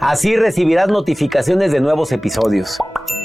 Así recibirás notificaciones de nuevos episodios.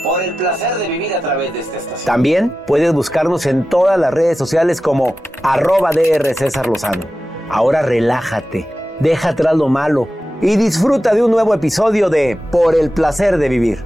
Por el placer de vivir a través de esta estación. También puedes buscarnos en todas las redes sociales como arroba DR César Lozano. Ahora relájate, deja atrás lo malo y disfruta de un nuevo episodio de Por el placer de vivir.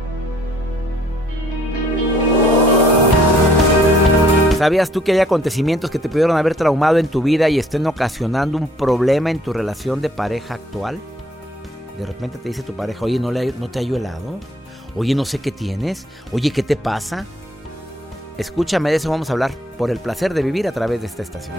¿Sabías tú que hay acontecimientos que te pudieron haber traumado en tu vida y estén ocasionando un problema en tu relación de pareja actual? De repente te dice tu pareja, oye, ¿no, le, no te hallo helado? Oye, no sé qué tienes. Oye, ¿qué te pasa? Escúchame, de eso vamos a hablar por el placer de vivir a través de esta estación.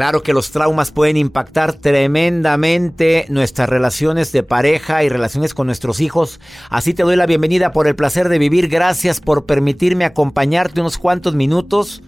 Claro que los traumas pueden impactar tremendamente nuestras relaciones de pareja y relaciones con nuestros hijos. Así te doy la bienvenida por el placer de vivir. Gracias por permitirme acompañarte unos cuantos minutos.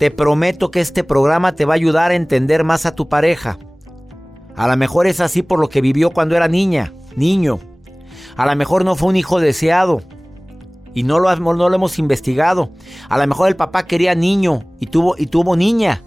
Te prometo que este programa te va a ayudar a entender más a tu pareja. A lo mejor es así por lo que vivió cuando era niña, niño. A lo mejor no fue un hijo deseado y no lo, hemos investigado. A lo mejor el papá quería niño y tuvo, y tuvo niña.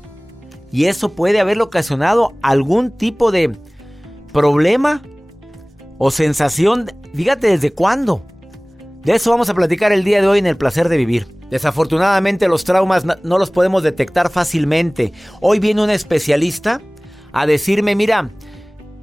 Y eso puede haberle ocasionado algún tipo de problema o sensación. Dígate desde cuándo. De eso vamos a platicar el día de hoy en el placer de vivir. Desafortunadamente los traumas no los podemos detectar fácilmente. Hoy viene un especialista a decirme, mira,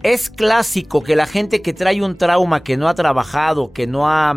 es clásico que la gente que trae un trauma que no ha trabajado, que no ha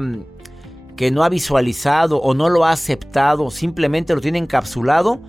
que no ha visualizado o no lo ha aceptado, simplemente lo tiene encapsulado,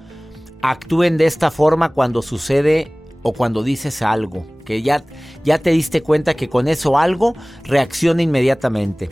actúen de esta forma cuando sucede o cuando dices algo, que ya, ya te diste cuenta que con eso algo reacciona inmediatamente.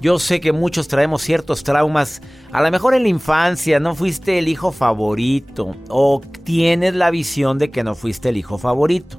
Yo sé que muchos traemos ciertos traumas, a lo mejor en la infancia no fuiste el hijo favorito o tienes la visión de que no fuiste el hijo favorito.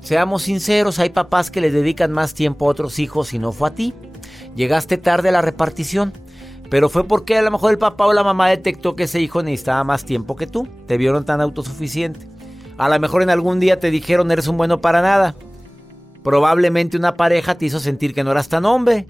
Seamos sinceros, hay papás que les dedican más tiempo a otros hijos y no fue a ti. Llegaste tarde a la repartición. Pero fue porque a lo mejor el papá o la mamá detectó que ese hijo necesitaba más tiempo que tú. Te vieron tan autosuficiente. A lo mejor en algún día te dijeron eres un bueno para nada. Probablemente una pareja te hizo sentir que no eras tan hombre.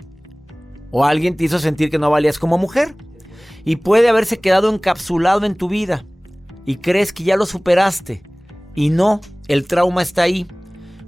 O alguien te hizo sentir que no valías como mujer. Y puede haberse quedado encapsulado en tu vida. Y crees que ya lo superaste. Y no, el trauma está ahí.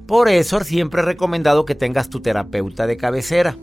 Por eso siempre he recomendado que tengas tu terapeuta de cabecera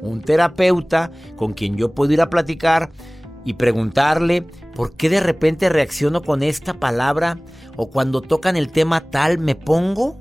un terapeuta con quien yo puedo ir a platicar y preguntarle por qué de repente reacciono con esta palabra o cuando tocan el tema tal me pongo.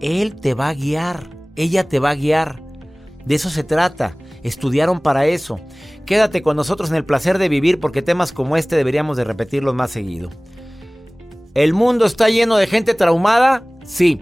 Él te va a guiar, ella te va a guiar. De eso se trata. Estudiaron para eso. Quédate con nosotros en el placer de vivir porque temas como este deberíamos de repetirlos más seguido. ¿El mundo está lleno de gente traumada? Sí.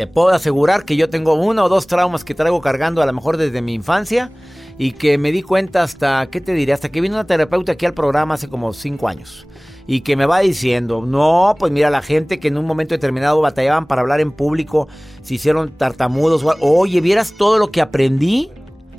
Te puedo asegurar que yo tengo uno o dos traumas que traigo cargando a lo mejor desde mi infancia y que me di cuenta hasta, ¿qué te diré? Hasta que vino una terapeuta aquí al programa hace como cinco años y que me va diciendo, no, pues mira, la gente que en un momento determinado batallaban para hablar en público, se hicieron tartamudos, oye, ¿vieras todo lo que aprendí?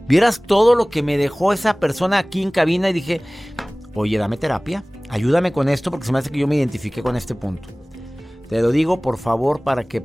¿Vieras todo lo que me dejó esa persona aquí en cabina? Y dije, oye, dame terapia, ayúdame con esto porque se me hace que yo me identifique con este punto. Te lo digo por favor para que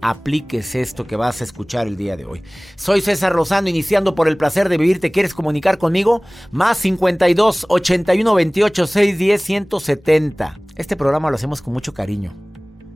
apliques esto que vas a escuchar el día de hoy. Soy César Rosano, iniciando por el placer de vivir. ¿Te quieres comunicar conmigo? Más 52 81 28 610 170. Este programa lo hacemos con mucho cariño,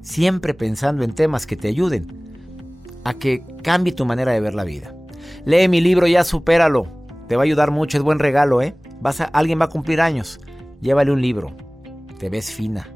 siempre pensando en temas que te ayuden a que cambie tu manera de ver la vida. Lee mi libro, ya supéralo. Te va a ayudar mucho, es buen regalo, ¿eh? Vas a, alguien va a cumplir años. Llévale un libro. Te ves fina,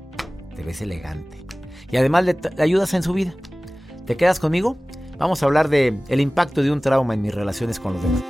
te ves elegante. Y además le ayudas en su vida. ¿Te quedas conmigo? Vamos a hablar de el impacto de un trauma en mis relaciones con los demás.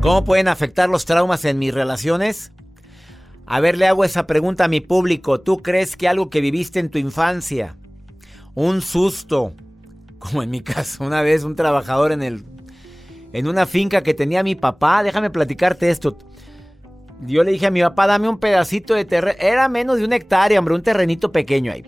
¿Cómo pueden afectar los traumas en mis relaciones? A ver, le hago esa pregunta a mi público. ¿Tú crees que algo que viviste en tu infancia, un susto, como en mi caso, una vez un trabajador en el en una finca que tenía mi papá. Déjame platicarte esto. yo le dije a mi papá, dame un pedacito de terreno. Era menos de una hectárea, hombre, un terrenito pequeño ahí.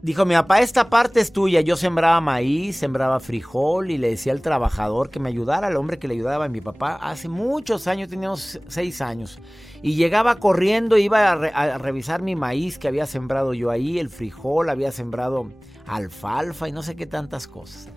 Dijo mi papá, esta parte es tuya. Yo sembraba maíz, sembraba frijol y le decía al trabajador que me ayudara, al hombre que le ayudaba a mi papá. Hace muchos años, teníamos seis años. Y llegaba corriendo, iba a, revisar mi maíz que había sembrado yo ahí, el frijol, había sembrado alfalfa y no sé qué tantas cosas.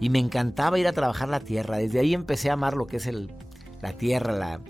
Y me encantaba ir a trabajar la tierra. Desde ahí empecé a amar lo que es el, la tierra,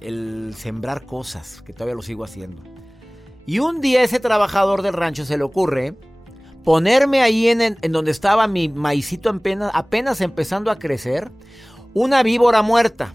el, sembrar cosas, que todavía lo sigo haciendo. Y un día ese trabajador del rancho se le ocurre ponerme ahí en, donde estaba mi maicito apenas, apenas empezando a crecer, una víbora muerta.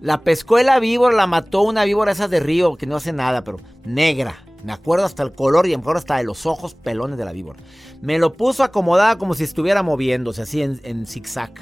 La pescó la víbora, la mató una víbora esas de río que no hace nada, pero negra. Me acuerdo hasta el color y a lo mejor hasta de los ojos pelones de la víbora. Me lo puso acomodada como si estuviera moviéndose, así en, en zigzag.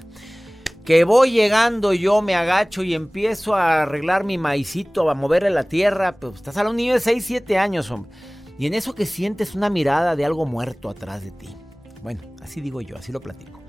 Que voy llegando, yo me agacho y empiezo a arreglar mi maicito, a moverle la tierra. Pues estás a un niño de 6, 7 años, hombre. Y en eso que sientes una mirada de algo muerto atrás de ti. Bueno, así digo yo, así lo platico.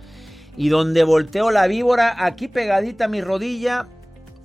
Y donde volteo la víbora, aquí pegadita a mi rodilla,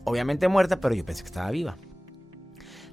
obviamente muerta, pero yo pensé que estaba viva.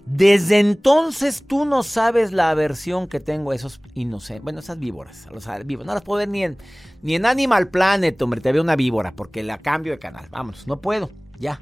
Desde entonces tú no sabes la aversión que tengo a esos inocentes, bueno, esas víboras, a los víboras. No las puedo ver ni en, ni en Animal Planet, hombre, te veo una víbora, porque la cambio de canal. Vámonos, no puedo, ya.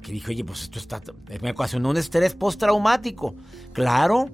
Que dije, oye, pues esto está, me ocasionó un estrés postraumático. Claro,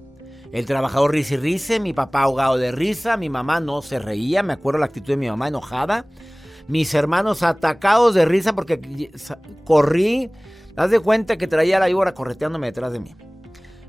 el trabajador risa y mi papá ahogado de risa, mi mamá no se reía, me acuerdo la actitud de mi mamá enojada. Mis hermanos atacados de risa porque corrí Haz de cuenta que traía la víbora correteándome detrás de mí.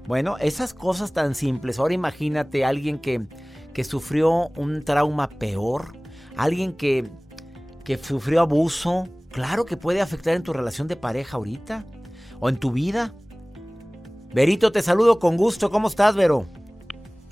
Bueno, esas cosas tan simples. Ahora imagínate a alguien que, que sufrió un trauma peor, alguien que, que sufrió abuso. Claro que puede afectar en tu relación de pareja ahorita o en tu vida. Verito, te saludo con gusto. ¿Cómo estás, Vero?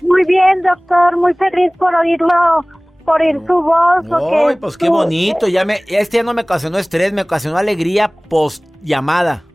Muy bien, doctor. Muy feliz por oírlo, por oír su voz. Ay, pues qué bonito. Ya me, este ya no me ocasionó estrés, me ocasionó alegría post llamada.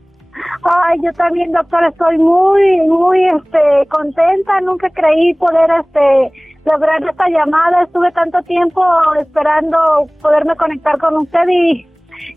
Ay, yo también, doctor, estoy muy, muy, este, contenta. Nunca creí poder, este, lograr esta llamada. Estuve tanto tiempo esperando poderme conectar con usted y,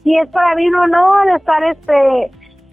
y es para mí un honor estar, este,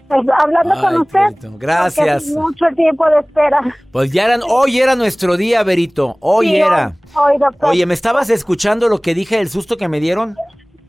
pues, hablando con usted. Gracias. Mucho tiempo de espera. Pues ya eran, hoy era nuestro día, Berito. Hoy era. Hoy, doctor. Oye, ¿me estabas escuchando lo que dije, el susto que me dieron?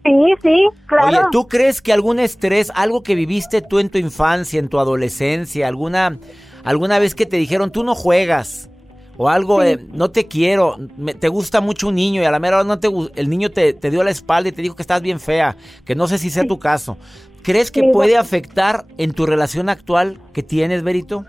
Sí, sí, claro. Oye, ¿tú crees que algún estrés, algo que viviste tú en tu infancia, en tu adolescencia, alguna, alguna vez que te dijeron tú no juegas? O algo, no te quiero, te gusta mucho un niño y a la mera hora no te, el niño te, dio la espalda y te dijo que estás bien fea, que no sé si sea tu caso. ¿Crees que puede afectar en tu relación actual que tienes, Berito?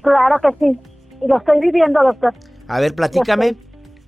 Claro que sí, y lo estoy viviendo, doctor. A ver, platícame.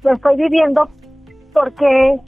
lo estoy viviendo porque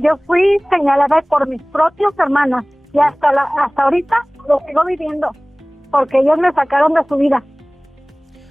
yo fui señalada por mis propios hermanos y hasta la, hasta ahorita lo sigo viviendo porque ellos me sacaron de su vida.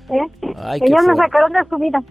¿eh? ellos me sacaron de su vida.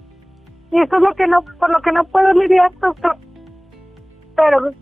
Y eso es lo que no, por lo que no puedo lidiar, doctor. Pero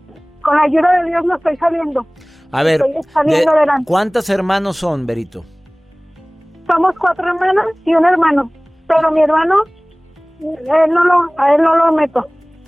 con la ayuda de Dios no estoy saliendo. A ver, ¿cuántos hermanos son, Berito? Somos cuatro hermanas y un hermano. Pero mi hermano, él no lo, a él no lo meto.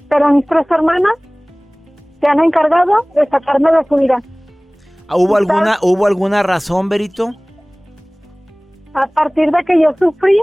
Pero mis tres hermanas se han encargado de sacarme de su vida. Ah, ¿Hubo alguna, ¿Hubo alguna razón, Berito? A partir de que yo sufrí,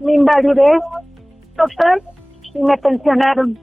me invalidez total y me pensionaron.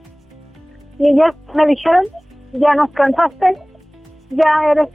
Y ellas me dijeron, ya nos cansaste, ya eres,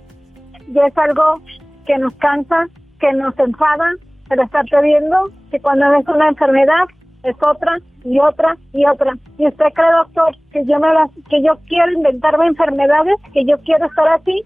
ya es algo que nos cansa, que nos enfada, pero estarte viendo que cuando es una enfermedad es otra y otra y otra. Y usted cree, doctor, que yo me las, que yo quiero inventarme enfermedades, que yo quiero estar así.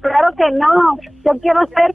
Claro que no. Yo quiero ser,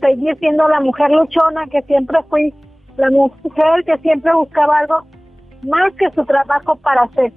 seguir siendo la mujer luchona que siempre fui, la mujer que siempre buscaba algo más que su trabajo para hacer.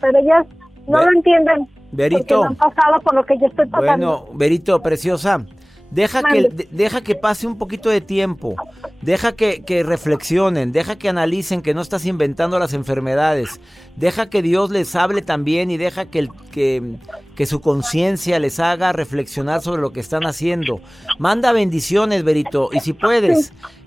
Pero ellas no lo entienden. Berito. han pasado por lo que yo estoy pasando. Bueno, Berito, preciosa. Deja que, deja que pase un poquito de tiempo, deja que, reflexionen, deja que analicen que no estás inventando las enfermedades, deja que Dios les hable también y deja que, que, que su conciencia les haga reflexionar sobre lo que están haciendo. Manda bendiciones, Berito, y si puedes,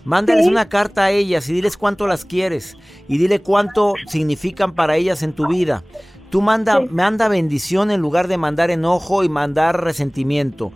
mándales una carta a ellas y diles cuánto las quieres y dile cuánto significan para ellas en tu vida. Tú manda, manda bendición en lugar de mandar enojo y mandar resentimiento.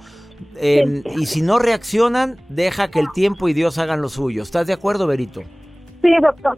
Em, y si no reaccionan, deja que el tiempo y Dios hagan lo suyo. ¿Estás de acuerdo, Berito? Sí, doctor.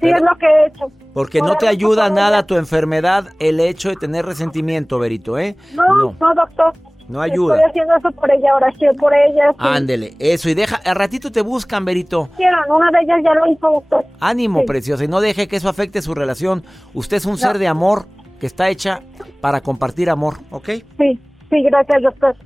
Sí, es lo que he hecho. Porque no te ayuda nada tu enfermedad el hecho de tener resentimiento, Berito, ¿eh? No, no, doctor. No ayuda. Estoy haciendo eso por ella, oración por ella. Ándele, eso, y deja, a ratito te buscan, Berito. Quiero, una de ellas ya lo hizo doctor. Ánimo, preciosa, y no deje que eso afecte su relación. Usted es un ser de amor que está hecha para compartir amor, ¿ok? Sí, sí, gracias, doctor.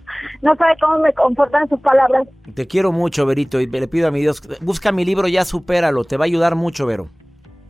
No sabe cómo me confortan sus palabras. Te quiero mucho, Berito, y le pido a mi Dios, busca mi libro, ya supéralo, te va a ayudar mucho, Vero.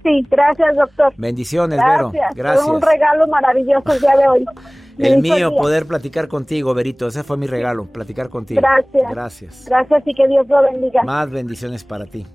Sí, gracias, doctor. Bendiciones, Vero. Gracias. Fue un regalo maravilloso el día de hoy. El mío, poder platicar contigo, Berito. Ese fue mi regalo, platicar contigo. Gracias. Gracias. Gracias y que Dios lo bendiga. Más bendiciones para ti.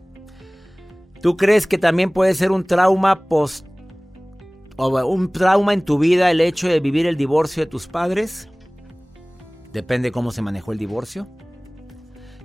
¿Tú crees que también puede ser un trauma post o un trauma en tu vida el hecho de vivir el divorcio de tus padres? Depende cómo se manejó el divorcio.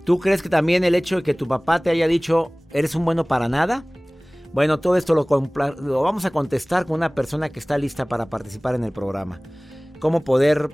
¿Tú crees que también el hecho de que tu papá te haya dicho eres un bueno para nada? Bueno, todo esto lo, vamos a contestar con una persona que está lista para participar en el programa. ¿Cómo poder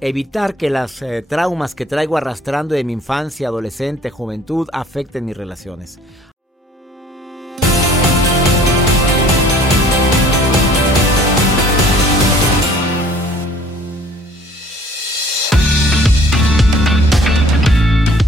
evitar que las eh, traumas que traigo arrastrando de mi infancia, adolescente, juventud afecten mis relaciones?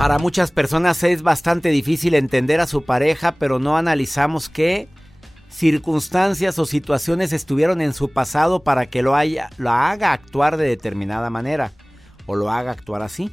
Para muchas personas es bastante difícil entender a su pareja, pero no analizamos qué circunstancias o situaciones estuvieron en su pasado para que lo, haya, lo haga actuar de determinada manera o lo haga actuar así.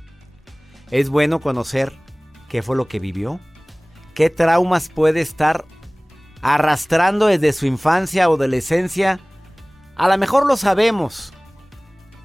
Es bueno conocer qué fue lo que vivió, qué traumas puede estar arrastrando desde su infancia o adolescencia. A lo mejor lo sabemos,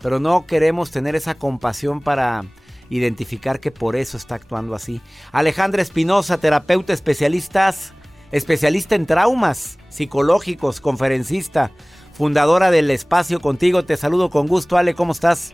pero no queremos tener esa compasión para identificar que por eso está actuando así. Alejandra Espinosa, terapeuta especialistas, especialista en traumas psicológicos, conferencista, fundadora del espacio contigo. Te saludo con gusto, Ale, ¿cómo estás?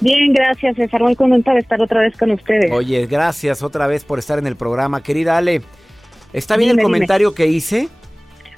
Bien, gracias, César. Muy contenta de estar otra vez con ustedes. Oye, gracias otra vez por estar en el programa. Querida Ale, ¿está bien el comentario que hice?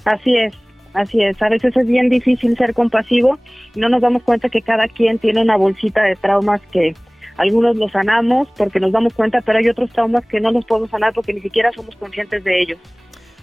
Así es. Así es, a veces es bien difícil ser compasivo y no nos damos cuenta que cada quien tiene una bolsita de traumas que algunos los sanamos porque nos damos cuenta, pero hay otros traumas que no los podemos sanar porque ni siquiera somos conscientes de ellos.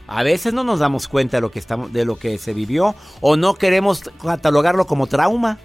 A veces no nos damos cuenta de lo que estamos, de lo que se vivió, o no queremos catalogarlo como trauma.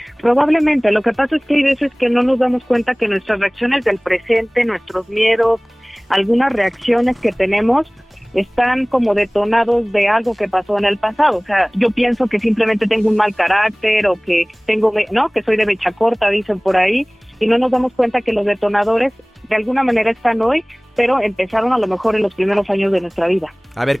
Probablemente. Lo que pasa es que hay veces que no nos damos cuenta que nuestras reacciones del presente, nuestros miedos, algunas reacciones que tenemos están como detonados de algo que pasó en el pasado. O sea, yo pienso que simplemente tengo un mal carácter o que tengo, ¿no? Que soy de mecha corta, dicen por ahí, y no nos damos cuenta que los detonadores de alguna manera están hoy, pero empezaron a lo mejor en los primeros años de nuestra vida. A ver,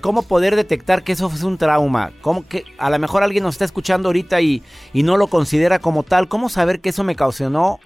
¿cómo poder detectar que eso fue un trauma? ¿Cómo que a lo mejor alguien nos está escuchando ahorita y, y no lo considera como tal? ¿Cómo saber que eso me causó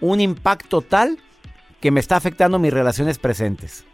un impacto tal que me está afectando mis relaciones presentes?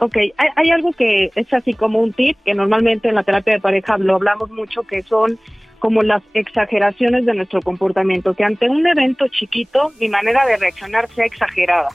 Ok, hay, hay, algo que es así como un tip, que normalmente en la terapia de pareja lo hablamos mucho, que son como las exageraciones de nuestro comportamiento, que ante un evento chiquito mi manera de reaccionar sea exagerada.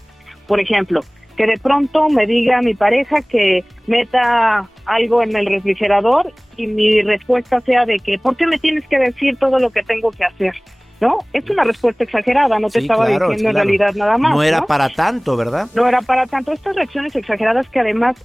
Por ejemplo, que de pronto me diga mi pareja que meta algo en el refrigerador y mi respuesta sea de que, ¿por qué me tienes que decir todo lo que tengo que hacer? ¿No? Es una respuesta exagerada, no te estaba diciendo en realidad nada más. No era para tanto, ¿verdad? No era para tanto. Estas reacciones exageradas que además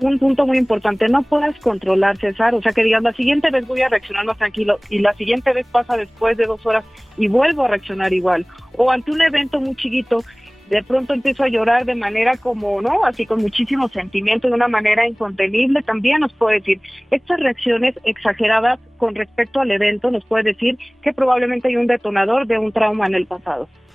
un punto muy importante, no puedes controlar, César, o sea, que digas, la siguiente vez voy a reaccionar más tranquilo y la siguiente vez pasa después de dos horas y vuelvo a reaccionar igual. O ante un evento muy chiquito de pronto empiezo a llorar de manera como, ¿no? Así con muchísimo sentimiento, de una manera incontenible, también nos puede decir, estas reacciones exageradas con respecto al evento nos puede decir que probablemente hay un detonador de un trauma en el pasado.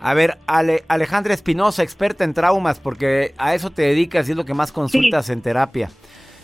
A ver, Ale, Alejandra Espinosa, experta en traumas, porque a eso te dedicas y es lo que más consultas en terapia.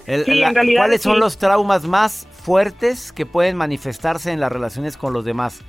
sí, en realidad, ¿Cuáles son los traumas más fuertes que pueden manifestarse en las relaciones con los demás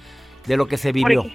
de lo que se vivió?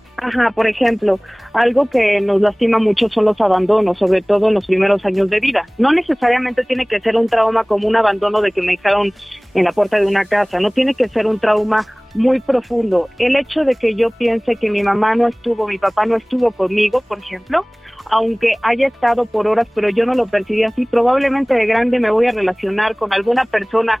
Ajá, por ejemplo, algo que nos lastima mucho son los abandonos, sobre todo en los primeros años de vida. No necesariamente tiene que ser un trauma como un abandono de que me dejaron en la puerta de una casa, no tiene que ser un trauma muy profundo. El hecho de que yo piense que mi mamá no estuvo, mi papá no estuvo conmigo, por ejemplo, aunque haya estado por horas, pero yo no lo percibí así, probablemente de grande me voy a relacionar con alguna persona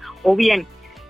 o bien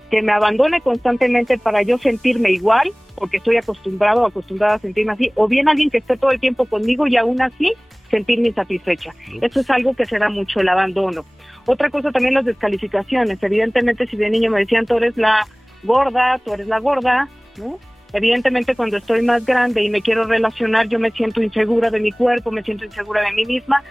que me abandone constantemente para yo sentirme igual porque estoy acostumbrado o acostumbrada a sentirme así, o bien alguien que esté todo el tiempo conmigo y aún así sentirme insatisfecha. Eso es algo que se da mucho, el abandono. Otra cosa también las descalificaciones. Evidentemente, si de niño me decían, tú eres la gorda, tú eres la gorda, ¿no? Evidentemente cuando estoy más grande y me quiero relacionar, yo me siento insegura de mi cuerpo, me siento insegura de mí misma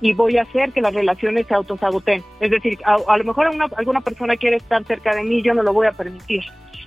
y voy a hacer que las relaciones se autosaboten. Es decir, a, lo mejor alguna persona quiere estar cerca de mí, yo no lo voy a permitir.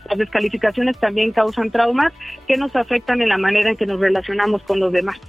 Las descalificaciones también causan traumas que nos afectan en la manera en que nos relacionamos con los demás.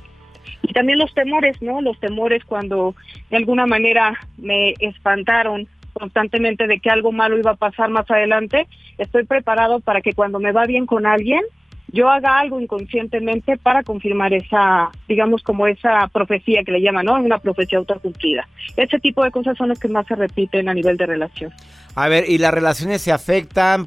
Y también los temores, ¿no? Los temores cuando de alguna manera me espantaron constantemente de que algo malo iba a pasar más adelante, estoy preparado para que cuando me va bien con alguien, yo haga algo inconscientemente para confirmar esa, digamos, como esa profecía que le llaman, ¿no? Una profecía autocumplida. Ese tipo de cosas son las que más se repiten a nivel de relación. A ver, ¿y las relaciones se afectan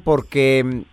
porque,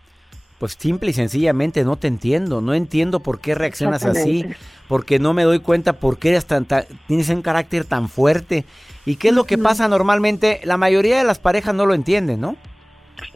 pues simple y sencillamente no te entiendo, no entiendo por qué reaccionas así, porque no me doy cuenta por qué eres tan, tienes un carácter tan fuerte? ¿Y qué es lo que pasa normalmente? La mayoría de las parejas no lo entienden, ¿no?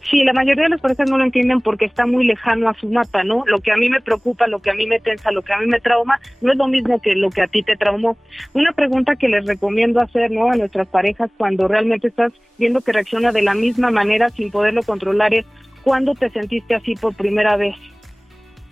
Sí, la mayoría de las parejas no lo entienden porque está muy lejano a su mapa, ¿no? Lo que a mí me preocupa, lo que a mí me tensa, lo que a mí me trauma, no es lo mismo que lo que a ti te traumó. Una pregunta que les recomiendo hacer, ¿no? A nuestras parejas cuando realmente estás viendo que reacciona de la misma manera sin poderlo controlar es, ¿cuándo te sentiste así por primera vez?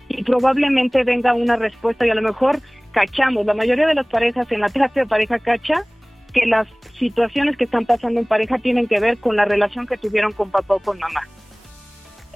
Y probablemente venga una respuesta y a lo mejor cachamos. La mayoría de las parejas en la terapia de pareja cacha que las situaciones que están pasando en pareja tienen que ver con la relación que tuvieron con papá o con mamá.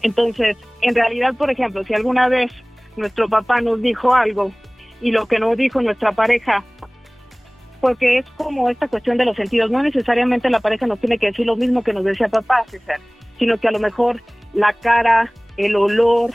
Entonces, en realidad, por ejemplo, si alguna vez nuestro papá nos dijo algo y lo que nos dijo nuestra pareja, porque es como esta cuestión de los sentidos, no necesariamente la pareja nos tiene que decir lo mismo que nos decía papá, César, sino que a lo mejor la cara, el olor,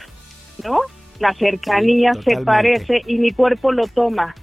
¿no? La cercanía se parece y mi cuerpo lo toma.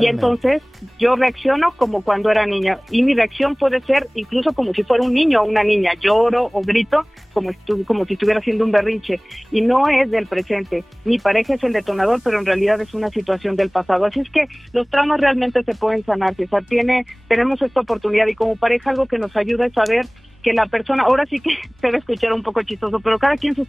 Y entonces yo reacciono como cuando era niña. Y mi reacción puede ser incluso como si fuera un niño o una niña. Lloro o grito como, como si estuviera haciendo un berrinche. Y no es del presente. Mi pareja es el detonador, pero en realidad es una situación del pasado. Así es que los traumas realmente se pueden sanar. sea, Tiene, tenemos esta oportunidad y como pareja algo que nos ayuda es saber que la persona, ahora sí que se debe escuchar un poco chistoso, pero cada quien sus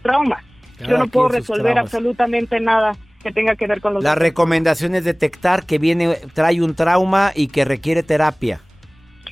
traumas. Yo no puedo resolver absolutamente nada que tenga que ver con los... La recomendación es detectar que viene, trae un trauma y que requiere terapia.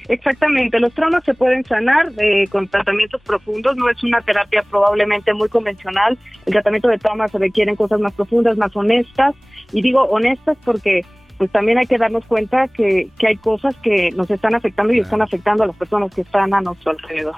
Exactamente, los traumas se pueden sanar eh, con tratamientos profundos, no es una terapia probablemente muy convencional, el tratamiento de traumas se requieren cosas más profundas, más honestas, y digo honestas porque pues también hay que darnos cuenta que, que hay cosas que nos están afectando y están afectando a las personas que están a nuestro alrededor.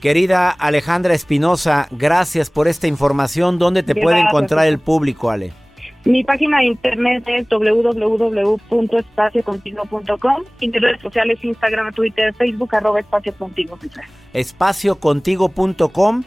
Querida Alejandra Espinosa, gracias por esta información. ¿Dónde te puede encontrar el público, Ale? Mi página de internet es www.espaciocontigo.com y mis redes sociales Instagram, Twitter, Facebook, arroba espaciocontigo. Espaciocontigo.com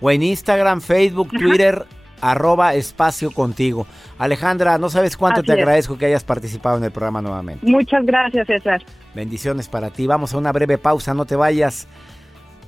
o en Instagram, Facebook, Twitter, arroba espacio contigo. Alejandra, no sabes cuánto te agradezco que hayas participado en el programa nuevamente. Muchas gracias, César. Bendiciones para ti. Vamos a una breve pausa, no te vayas.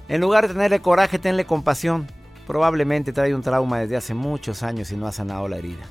En lugar de tenerle coraje, tenle compasión. Probablemente trae un trauma desde hace muchos años y no ha sanado la herida.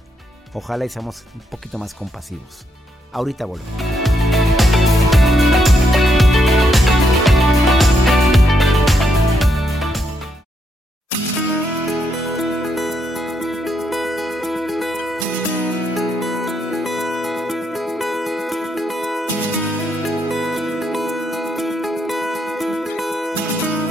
Ojalá y seamos un poquito más compasivos. Ahorita volvemos.